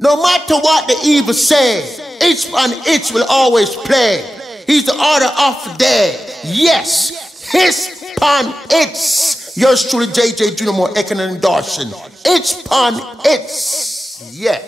No matter what the evil say, each and each will always play. He's the order of the day. Yes, Hits Pon Hits. Yours truly, JJ Junior Moore Ekin and Dawson. Hits Pon Hits. Yeah.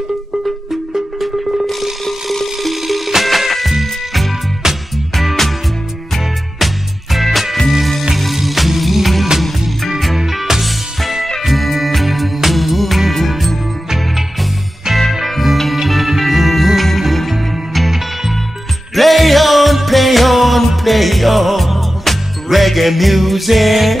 Play on. Reggae music.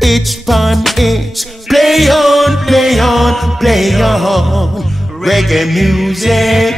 It's fun, it's play on, play on, play on. Reggae music.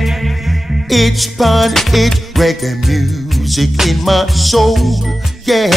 It's fun, it's reggae music in my soul. Yeah.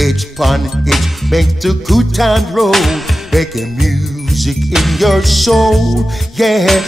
It's fun, it makes the good time roll. Reggae music in your soul. Yeah.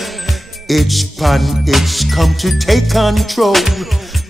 It's fun, it's come to take control.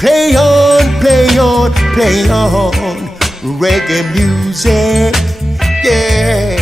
Play on, play on, play on. Reggae music, yeah.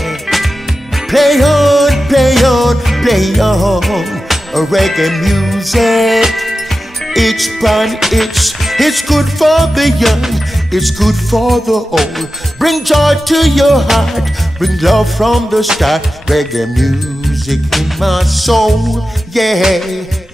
Play on, play on, play on. Reggae music. It's fun, it's it's good for the young, it's good for the old. Bring joy to your heart, bring love from the start. Reggae music in my soul, yeah.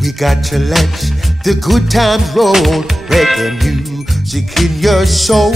We got to let the good times roll. Reggae music in your soul,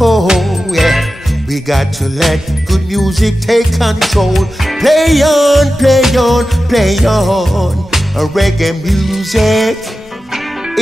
oh yeah. We got to let good music take control. Play on, play on, play on. A Reggae music.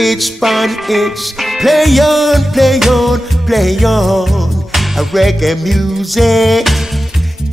It's fun, it's play on, play on, play on. A reggae music.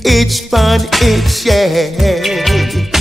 It's fun, it's yeah.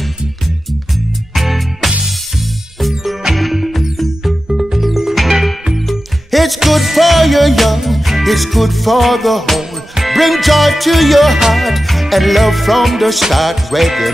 Good for your young, it's good for the whole. Bring joy to your heart and love from the start. Reggae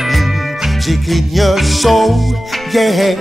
music in your soul, yeah.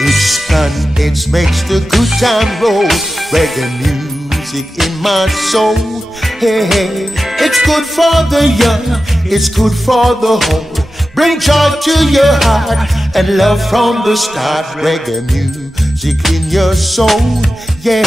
It's fun, it makes the good time roll. Reggae music in my soul. Hey. It's good for the young, it's good for the whole. Bring joy to your heart and love from the start. Reggae music in your soul. Yeah,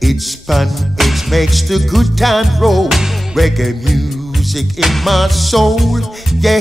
it's fun, it makes the good time roll. Reggae music in my soul. Yeah,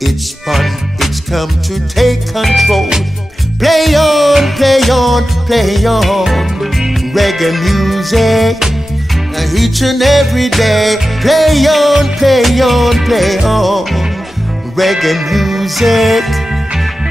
it's fun, it's come to take control. Play on, play on, play on. Reggae music. Now each and every day. Play on, play on, play on. Reggae music.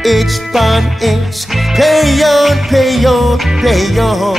It's fun, it's play on, play on, play on.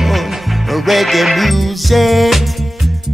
Reggae music.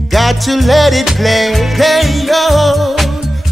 Got to let it play. Play on.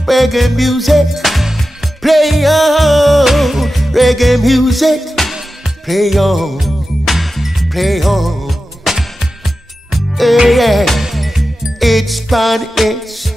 Reggae music. Play on. Reggae music. Play on, play on. Hey, yeah, it's fun, it's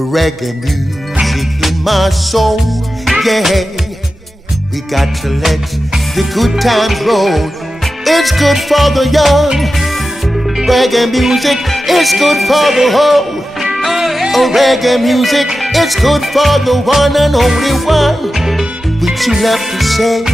Reggae music in my soul, yeah. We got to let the good times roll. It's good for the young. Reggae music, it's good for the whole. Oh, reggae music, it's good for the one and only one. Which you love to say,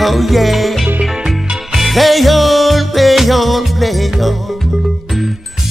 oh yeah. Play on, play on, play on.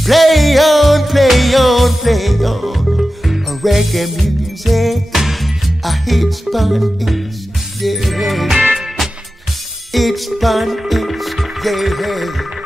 Play on, play on, play on. A reggae music, I hate it's yeah. It's it's yeah.